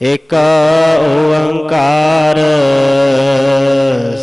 ਇਕ ਓੰਕਾਰ,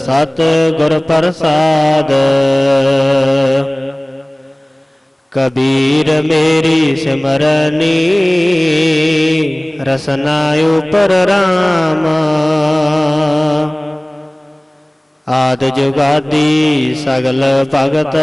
ਸਤ ਗੁਰ ਪ੍ਰਸਾਦ। ਕਬੀਰ ਮੇਰੀ ਸਿਮਰਨੀ, ਰਸਨਾ ਉਪਰ ਰਾਮ। ਆਦ ਜੁਗਾਦੀ ਸਗਲ ਭਗਤ,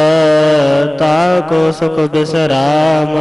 ਤਾ ਕੋ ਸੁਖ ਬਿਸਰਾਮ।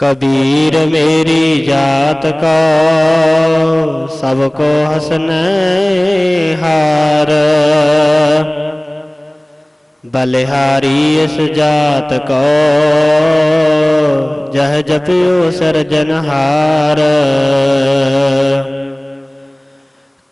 ਕਬੀਰ ਮੇਰੀ ਜਾਤ ਕੋ, ਸਭ ਕੋ ਹਸਨੈ ਹਾਰ। ਬਲਿਹਾਰੀ ਇਸ ਜਾਤ ਕੋ, ਜਹ ਜਪਿਓ ਸਰਜਨਹਾਰ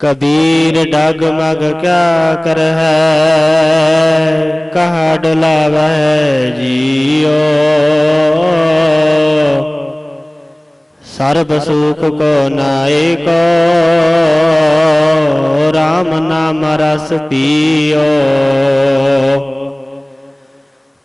ਕਬੀਰ ਡਗ ਮਗ ਕਿਆ ਕਰ ਹੈ ਕਹਾ ਡੁਲਾਵੈ ਜੀਓ। सर्व सुख को नायक राम नाम रस पियो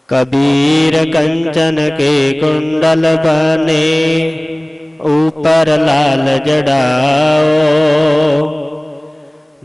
कबीर कंचन के कुंडल बने ऊपर लाल जड़ाओ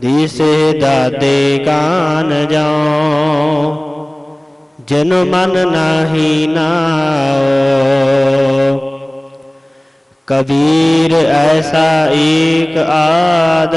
दिसे दादे कान जाओ जन मन नाही नाओ ਕਬੀਰ ਐਸਾ ਏਕ ਆਦ।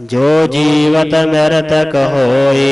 ਜੋ ਜੀਵਤ ਮਰਤਕ ਹੋਈ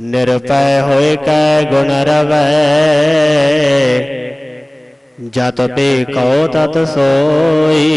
ਨਿਰਪੈ ਹੋਏ ਕੈ ਗੁਣ ਰਵੈ। ਜਤ ਪੇ ਕਉ ਤਤ ਸੋਈ।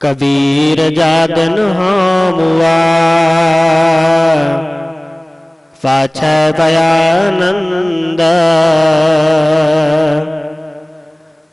ਕਬੀਰ ਜਾਦਨ ਹਮੁਆ पाचयानंद बयानंद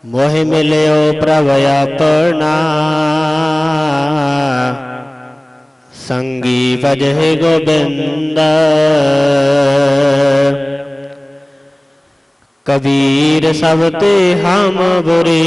मोहि मिलियो प्रवया पूर्णा। संगी भजह गोविंद। कबीर सब ते हम बुरे।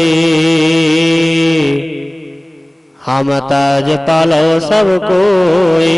हम ताज पालो सब कोई।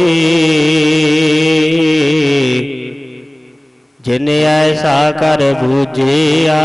जिन ऐसा कर बूझिया,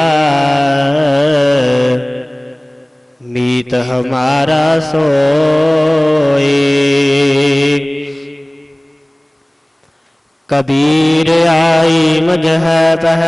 मीत हमारा सोए कबीर आई मजह पह,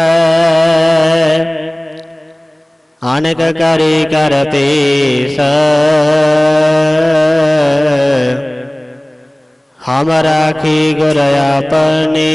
अनक करी कर पेश हम राखी गुर अपने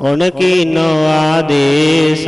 उनकी नो आदेश।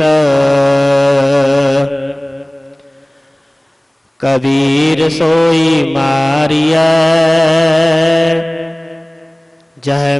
कबीर सोई मारिया। जह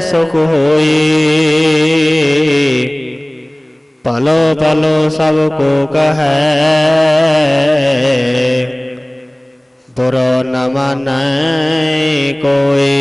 सुख होई। पलो पलो सबको कह। बुरो न मन कोई।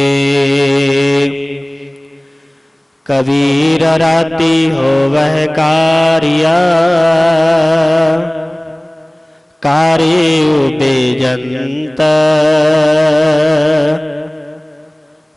कबीर राति हो वह कारिया। कार्य बेजंत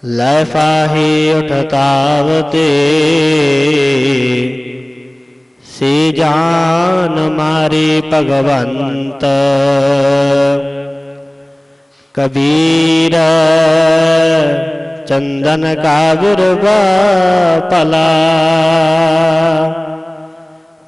लफाही उठतावते से जान मारे भगवंत। ਕਬੀਰ, ਚੰਦਨ ਕਾ ਗੁਰਬਾ ਪਲਾ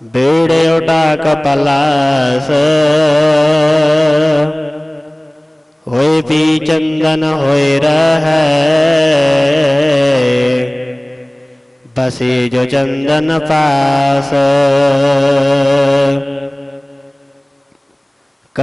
ਬੇੜੇ ਉਟਾ ਕਪਲਾਸ, ਹੋਏ ਵੀ ਚੰਦਨ ਹੋਏ ਰਹੈ। ਬਸੇ ਜੋ ਚੰਦਨ ਪਾਸ।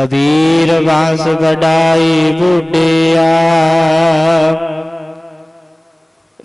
कबीर बाँस बढ़ाई बुढ़िया।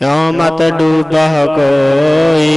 यो मत डूबह कोई।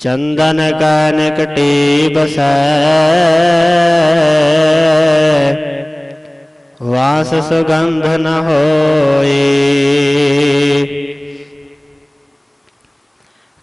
चंदन का निकटी बस। वास सुगंध न होए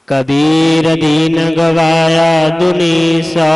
कबीर दीन गवाया दुनी सौ।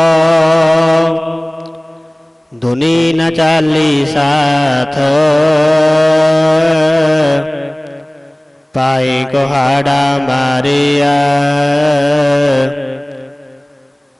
धुनी न चाली साथ। पाए कुहाड़ा मारिया।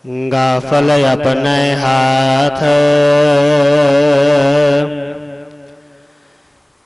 गाफल अपने हाथ।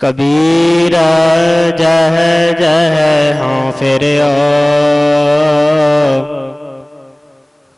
कबीर, जह जह हाँ फिर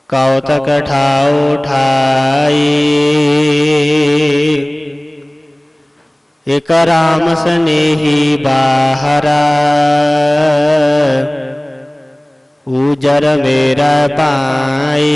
कौतक ठाऊ ठाई। एक राम स्नेही बाहरा। उजर मेरा पाई।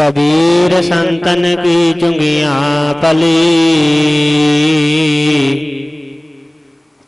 कबीर संतन की चुंगिया पली।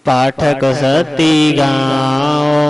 पाठक सती गाओ।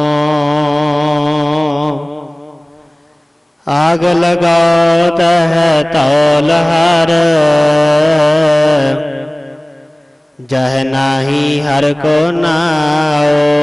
आग लगाओ तह तौलहर। जह नाही हर को नाओ।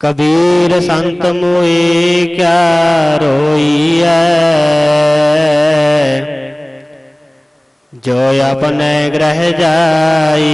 कबीर संत मोए क्या रोइए जो अपने ग्रह जाई।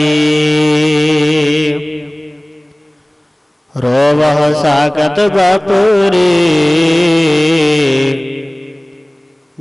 रोवह साकत बपुरी।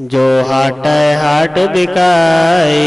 जो हाट हाट बिकाए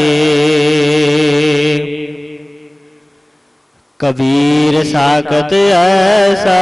कबीर साकत ऐसा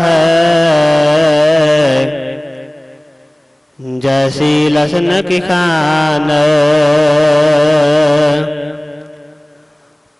है। जैसी लसन की खान।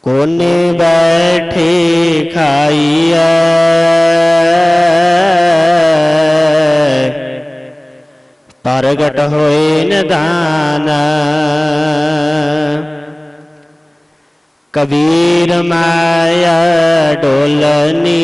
कोने बैठी खाइए प्रगट होए न दाना ਕਬੀਰ ਮਾਇਆ ਡੋਲਨੀ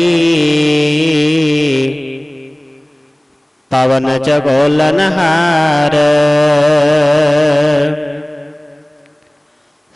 ਪਵਨ ਚਗੋਲਨ ਹਾਰ।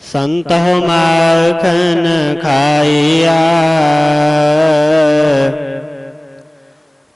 ਸੰਤ ਹੋ ਮਾਖਨ ਖਾਇਆ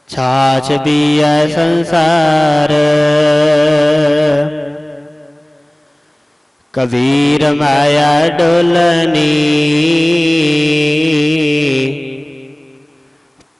ਛਾਛ ਬੀਐ ਸੰਸਾਰ। कबीर माया डोलनी।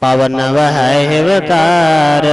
पवन वह अवतार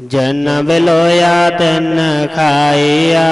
जन बिलोया तन खाइया।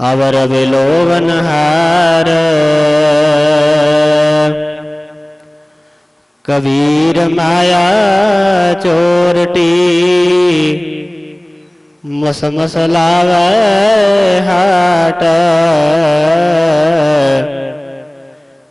अवर बिलोवन हार। कबीर माया चोरटी, मस मसलावे हाट।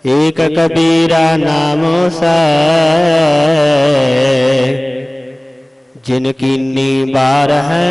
एक कबीरा नामो से, जिनकी नी बार है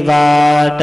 बाट।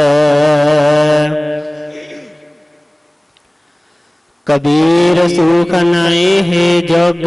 कबीर सुख नहीं है जोग।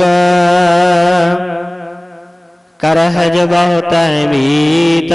करहज बहुत मीत।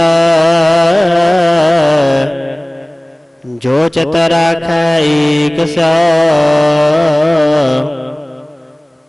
जो चत राख एक सौ।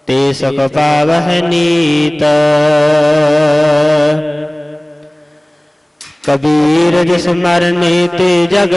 ते पावह नीत। कबीर जिस मरने ते जग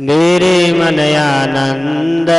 ਮੇਰੇ ਮਨ ਆਨੰਦ।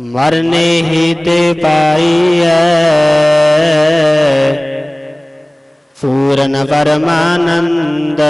ਮਰਨੇ ਹੀ ਤੇ ਪਾਈਐ। ਪੂਰਨ ਪਰਮਾਨੰਦ।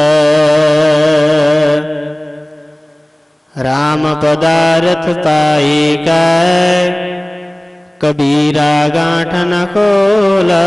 RAM ਪਦਾਰਥ ਪਾਈ ਕੈ। ਕਬੀਰਾ ਗਾਠ ਨ ਕੋਲਾ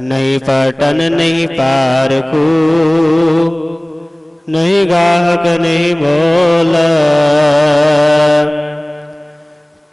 नहीं पटन, नहीं पार पारकू नहीं गाहक, नहीं बोल।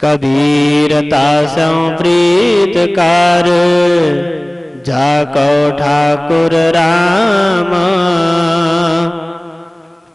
कबीर तासों प्रीत कार जाको ठाकुर राम।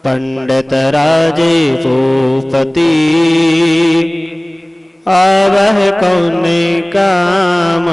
पंडित राजे भूपति, आवह कौन काम।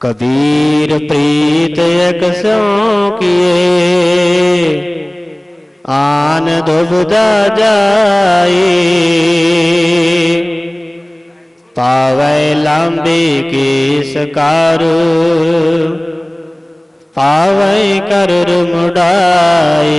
ਕਬੀਰ ਪ੍ਰੀਤ ਅਕਸੋਂ ਕੀਏ ਆਨ ਦੁਬਦਾ ਜਾਏ। ਪਾਵੇ ਲਾਂਬੇ ਕੇ ਸਕਾਰ ਪਾਵੇ ਕਰਰ ਮੁਡਾਏ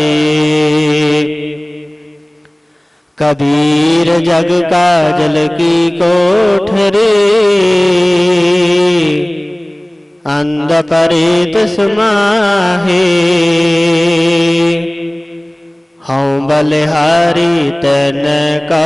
ਕਬੀਰ ਜਗ ਕਾਜਲ ਕੀ ਕੋਠਰੇ। ਅੰਧ ਪਰੇ ਤਿਸ ਮਾਹੇ ਹਉ ਬਲਿਹਾਰੀ ਤੈਨ ਕਾ।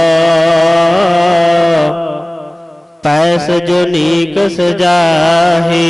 ਪੈਸ ਜੋ ਨੀਕ ਸਜਾਹੇ।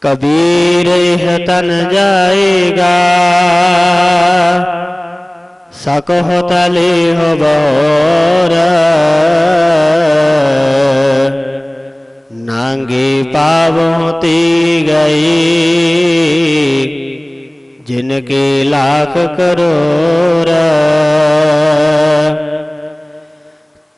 ਕਬੀਰ ਇਹ ਤਨ ਜਾਏਗਾ। ਸਕਹ ਤਲੇ ਹੋ ਬੋਰਾ ਸੰਗੇ ਪਾਵੋ ਤੀ ਗਈ। ਜਿਨ ਕੇ ਲੱਖ ਕਰੋੜ।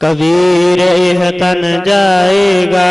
ਕਬੀਰ ਇਹ ਤਨ ਜਾਏਗਾ।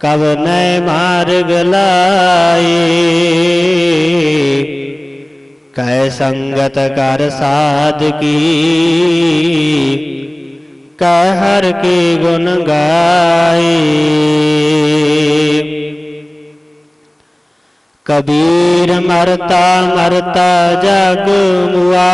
ਕਬ ਨੈ ਮਾਰਗ ਲਾਏ। ਕੈ ਸੰਗਤ ਕਰ ਸਾਧ ਕੀ की कहर के गुण गाए कबीर मरता मरता जग मुआ।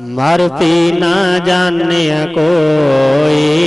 मरती न जाने कोई।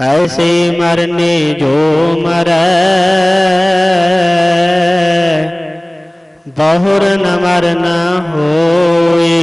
ऐसे मरने जो मर। बहुर न मरना होए।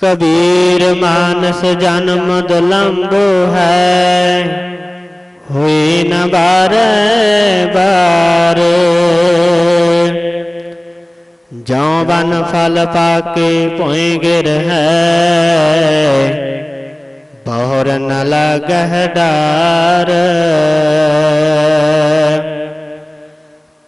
कबीर मानस जन्म दुलम्ब है हुए न बार बार। जौ बन फल पाके पोए गिर है, बहुर न लगह डार।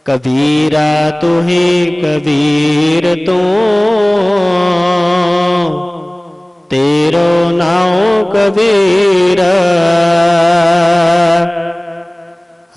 कबीरा तू ही कबीर तू। तेरो नाव कबीर।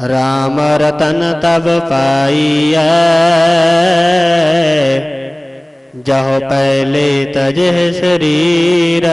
राम रतन तब पाइया। जहो पहले तजह शरीर।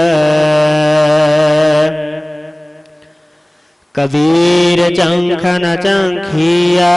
कबीर चंखन चंखिया।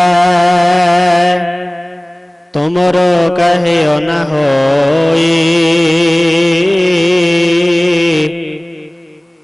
तुमरो कहो न हो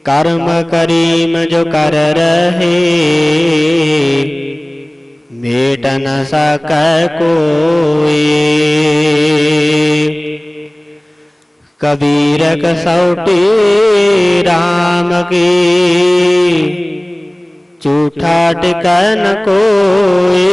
कर्म करीम जो कर रहे, मेट न सक कोई। कबीर कसौटी राम की झूठा टिकन कोई।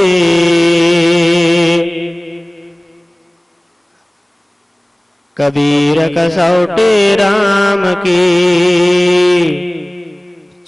कबीर कसौटी राम की।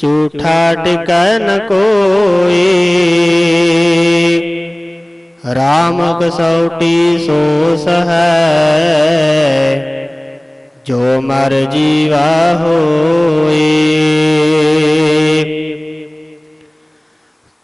झूठा टिकन कोई। राम कसौटी सोस है। जो मर जीवा होए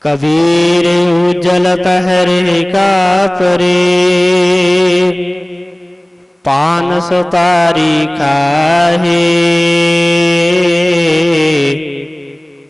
ਕਬੀਰ ਉਜਲ ਤਹਰੇ ਕਾ ਪਰੇ ਪਾਨ ਸਤਾਰੀ ਕਾਹੇ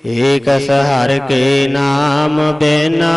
ਏਕ ਸਹਰ ਕੇ ਨਾਮ ਬੇਨਾ।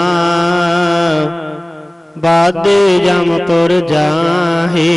ਬਾਦੇ ਜਮਪੁਰ ਜਾਹੇ।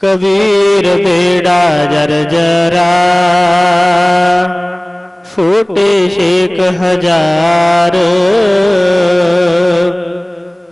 ਕਬੀਰ ਬੇੜਾ ਜਰਜਰਾ ਛੋਟੇ ਸ਼ੇਖ ਹਜ਼ਾਰ।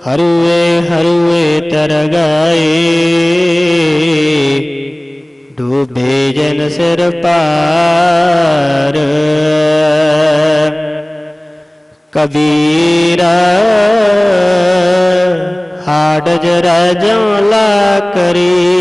ਹਰੂਏ ਹਰੂਏ ਤਰਗਾਏ। ਡੂਬੇ ਜਨ ਸਿਰ ਪਾਰ। ਕਬੀਰਾ ਹਾੜ ਜਰਾ ਜਮਲਾ ਕਰੀ।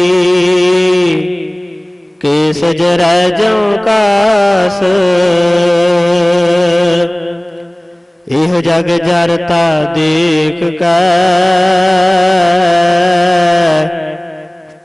केस जरा जौ कास ਇਹ ਜਗ ਜਰਤਾ ਦੇਖ ਕੈ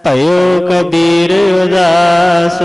ਭਇਓ ਕਬੀਰ ਉਦਾਸ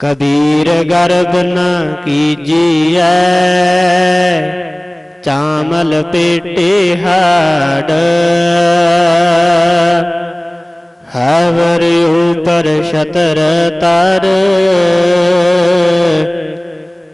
ਕਬੀਰ ਗਰਬ ਨ ਕੀਜੀਐ ਚਾਮਲ ਪੇਟੇ ਹਾੜ ਹਵਰ ਉਪਰ ਛਤਰ ਤਰ।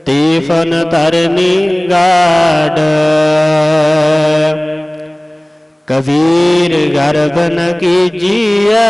ਤੀਫਨ ਤਰਨੀ ਗਾੜ ਕਬੀਰ ਗਰਬਨ ਕੀ ਕੀਜੀਐ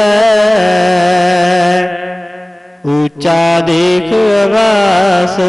ਉੱਚਾ ਦੇਖ ਵਾਸ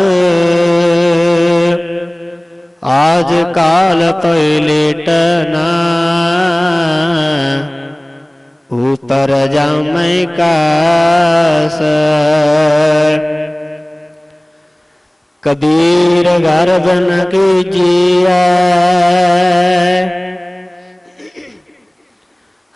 ਆਜ ਕਾਲ ਪੈ ਲੇਟਨਾ। ऊपर जाऊँ मैं कास। कबीर गर्दन की जिया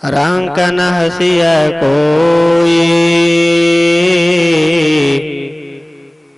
रंग न हसिया कोई।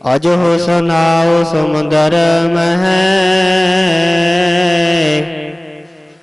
अजो सुनाओ समुंदर में है।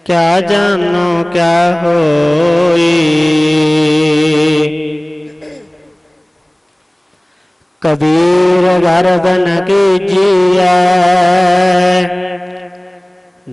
क्या जानो क्या होई? कबीर घर बन के जिया,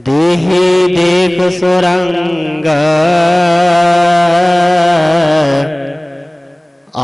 देहे देख सुरंग।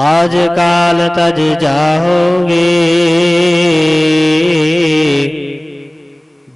आज काल तज जाओगे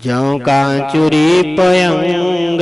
ज्यों कांचुरी पयंग।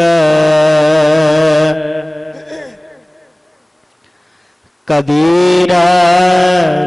कबीरा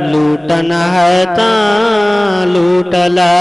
लूटन है ता लूटला।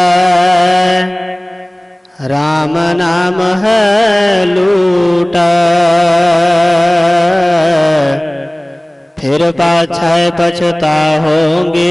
राम नाम है लूट। फिर पाछ पछता होंगे।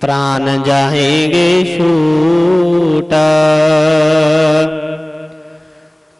ਪ੍ਰਾਨ ਜਾਏਗੇ ਛੂਟ।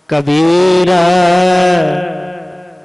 ਕਬੀਰ,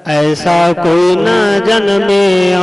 ਐਸਾ ਕੋਈ ਨਾ ਜਨਮਿਆ।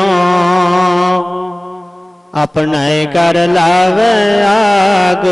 ਆਪਣੇ ਕਰ ਲਾਵੇ ਆਗ।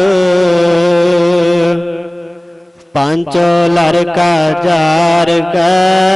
ਪੰਚੋ ਲੜਕਾ ਜਾਰ ਕੈ।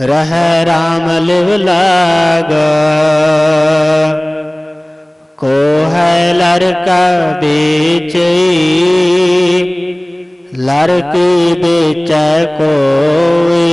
ਰਹਿ ਰਾਮ ਲਿਵ ਲਾਗਾ। ਨਰ ਕਾ ਬੇਚਈ ਲਰ ਕੀ ਬੇਚੈ ਕੋਈ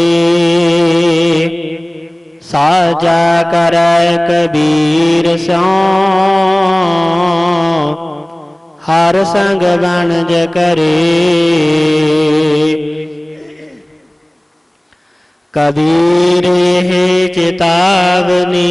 ਸਾਜਾ ਕਰੈ ਕਬੀਰ ਸਿਉ। ਹਰ ਸੰਗ ਬਣਜ ਕਰੇ। ਕਬੀਰ ਇਹ ਚਿਤਾਵਨੀ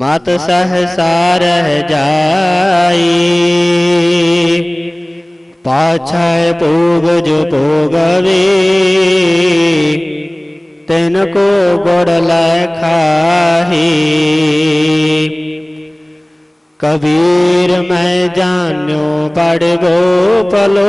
मत सहसा रह जाई। पाछय पूगज भोगवे तिनको गोड़ खाही। कबीर मैं जान्यो पढ़बो पलो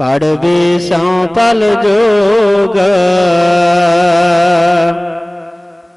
पढ़बे सौ पल जोग।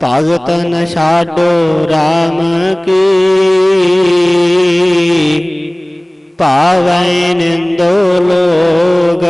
भगतन छाडो राम की। पावै निंदो लोग।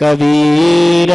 कबीर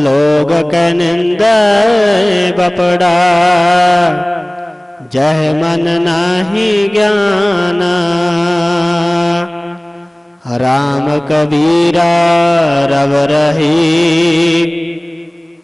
लोग के निंद बपड़ा। जह मन नाही ज्ञान। राम कबीरा रव रही।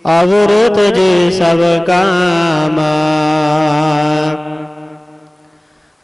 ਅਵਰ ਤੁਝੇ ਸਭ ਕਾਮ।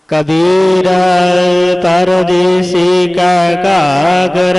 ਕਬੀਰ ਪਰਦੇਸੀ ਕਾ ਕਾਗਰ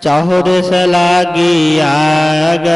ਚਾਹੁਰ ਸਲਾਗੀ ਆਗ।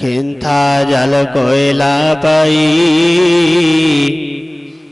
ਖਿੰਥਾ ਜਲ ਕੋਇਲਾ ਪਈ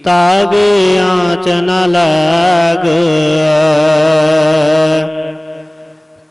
ਤਾਬੇ ਆਚ ਨ ਲਾਗ।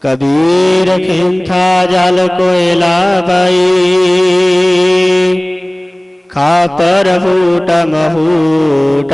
ਕਬੀਰ ਖਿੰਥਾ ਜਲ ਕੋਇ ਲਾਬਈ ਖਾਪਰ ਫੂਟ ਮਹੂਟ।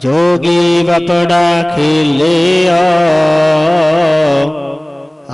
ਜੋਗੀ ਵਪੜਾ ਖੇਲਿਆ।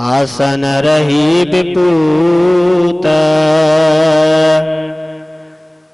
ਆਸਨ ਰਹੀ ਬਿਪੂਤ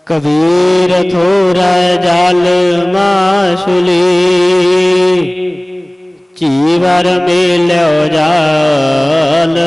ਕਬੀਰ ਥੋੜਾ ਜਲ ਮਾਸ਼ੁਲੀ ਜੀਵਰ ਮੇਲਿਓ ਜਾਲ?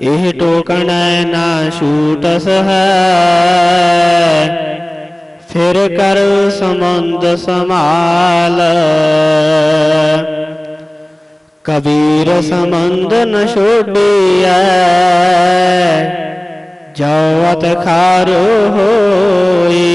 ਇਹ ਟੋਕਣ ਨਾ ਛੂਟਸ ਹੈ ਫਿਰ ਕਰ ਸਮੰਦ ਸਮਾਲ ਕਬੀਰ ਸਮੰਦ ਨ ਛੋੜਿਐ ਜਵਤ ਖਾਰੋ ਹੋਈ।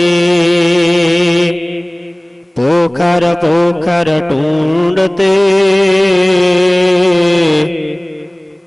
पोखर पोखर ढूंढते।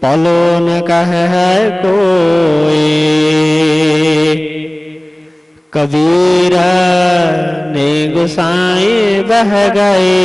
पलोन कह है कोई। कबीर ने गुसाई बह गए।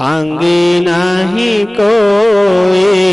थांगी नहीं कोई।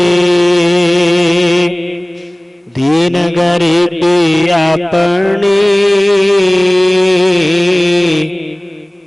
दीन गरीबी अपनी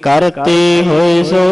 करते हो सो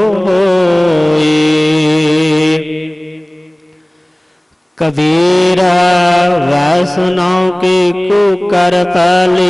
कबीरा वैष्णव की कुकर पली,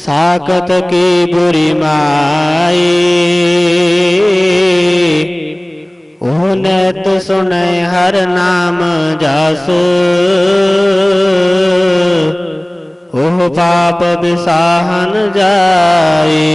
साकत की बुरी माई ਉਹ ਨੈਤ ਸੁਣੈ ਹਰ ਨਾਮ ਜਾਸੋ। ਉਹ ਪਾਪ ਵਿਸਾਹਨ ਜਾਏ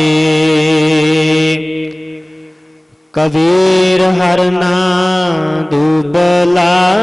ਕਬੀਰ ਹਰ ਨਾਮ ਦੁਬਲਾ।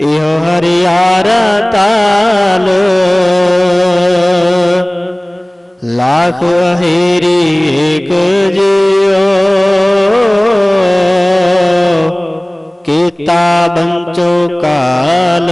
ਇਹੋ ਹਰਿਆਰ ਤਾਲ। ਲਾਖ ਹੇਰੀ ਏਕ ਜੀ। ਕੀਤਾ ਬੰਚੋ ਕਾਲ।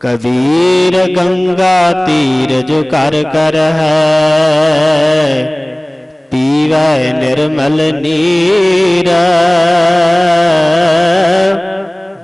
ਕਬੀਰ ਗੰਗਾ ਤੀਰ ਜੋ ਕਰ ਕਰ ਹੈ। ਪੀਵੇ ਨਿਰਮਲ ਨੀਰ।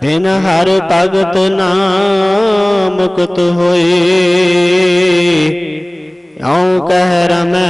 ਬਿਨ ਹਰ ਭਗਤ ਨਾਮ ਮੁਕਤ ਹੋਏ। औ कह रमै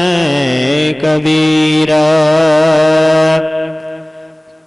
कबीर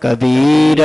कबीर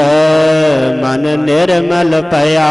मन निर्मल पया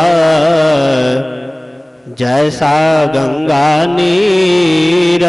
जैसा गंगा नीर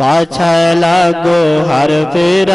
पाछ लागो हर फिर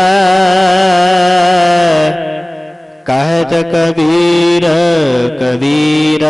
कहत कबीर कबीर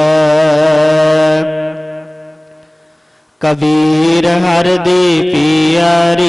ਕਬੀਰ ਹਰ ਦੇ ਪਿਆਰੀ,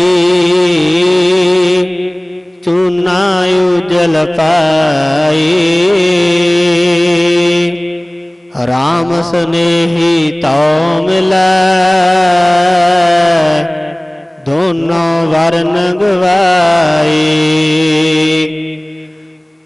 ਚੁਨਾ ਉਜਲ ਪਾਏ ਰਾਮ ਸਨੇਹੀ ਤਉ ਮਿਲੈ, ਦੋਨੋਂ ਵਰਨ ਗਵਾਏ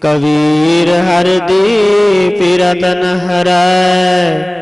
ਕਬੀਰ ਹਰ ਦੇ ਪਿਰਤਨ ਹਰੈ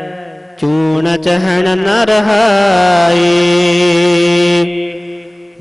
चूण चहन न रहाई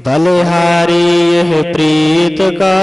बलिहारी यह प्रीत का।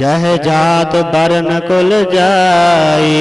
जह जात बरन कुल जाई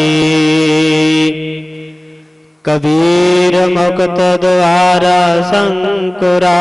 कबीर मुक्त द्वारा शंकुरा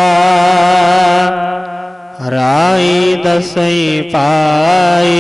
राई दसई पाई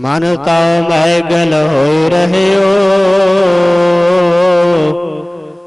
मन तो मैगल हो रहे हो।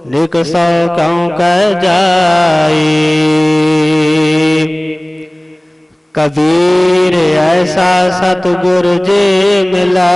निक सौ क्यों कह जाई। कबीर ऐसा सतगुर जे मिला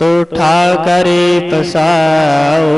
तो ठा करे पसाओ।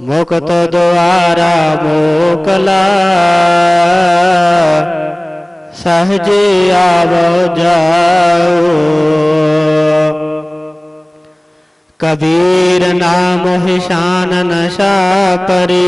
मुक्त द्वारा मोकला। सहजे आव जाओ। कबीर नाम हिशान नशा परी।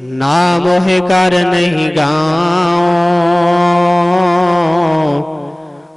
नाम कर नहीं गाँव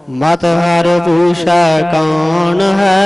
मत हर पूषा कौन है?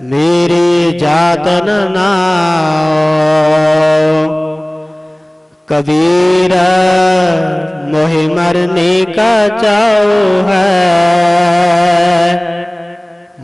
मेरी जातन नाओ। कबीर मोहि मरने का चाओ है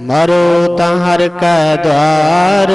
मरो तहर का द्वार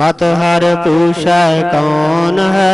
मत हर पूछा कौन है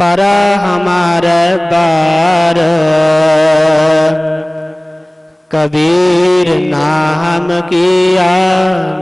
परा हमारे बार कबीर ना हम किया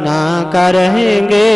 ना करेंगे।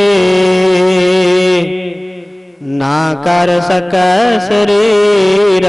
ना कर सके शरीर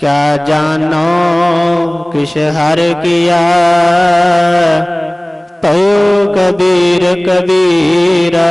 क्या जानो किस हर किया? तो कबीर कबीरा।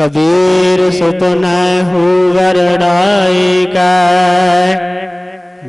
कबीर सुपन डाई का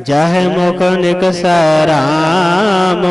जह मुख निक सराम।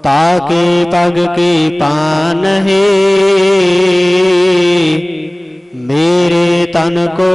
ताकि पग की पान ही, मेरे तन को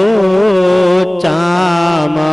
चामा।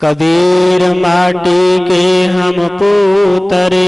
कबीर माटी के हम पूतरे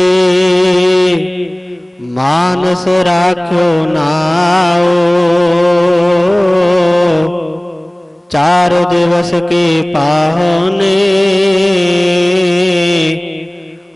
मानस राख्यो नाओ। चार दिवस के पाहुने।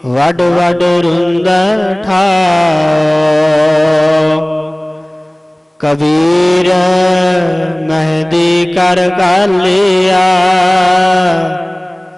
वड वड रुंद कबीर मेहंदी कर लिया।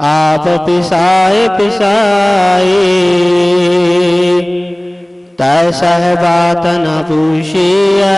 आप पिसाए पिसाए। ਤੈ ਸਹਿਬਾਤ ਨ ਪੂਛੀਐ।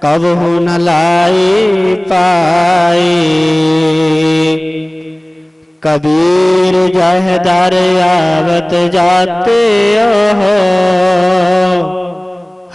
ਕਬਹੁ ਨ ਲਾਈ ਪਾਈ। ਕਬੀਰ ਜਹ ਦਰ ਆਵਤ ਜਾਤੇ ਓਹ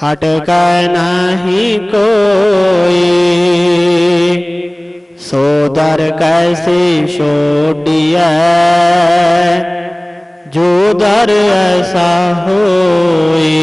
ਹਟ ਕੈ ਨਹੀਂ ਕੋਈ। ਸੋ ਦਰ ਕੈਸੀ ਛੋੜੀਐ। ਜੋ ਦਰ ਐਸਾ ਹੋਏ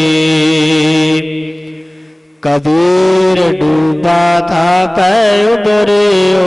ਕਬੀਰ ਡੂਬਾ ਥਾ ਪੈ ਉਬਰਿਓ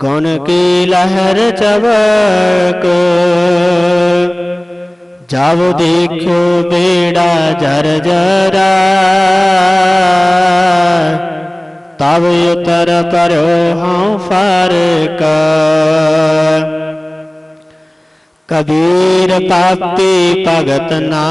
ਗੁਣ ਕੀ ਲਹਿਰ ਚਵਕ। ਜਬ ਦੇਖਿਓ ਬੇੜਾ ਜਰ ਜਰਾ। ਤਬ ਉਤਰ ਪਰੋ ਹਉ ਫਰਕਾ। कबीर पापी भगत ना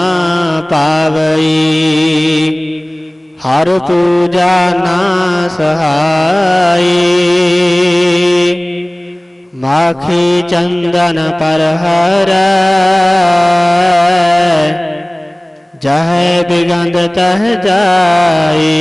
पावई। हर पूजा ना सहाई। माखी चंदन पर हर जह बिगंद तह जाई।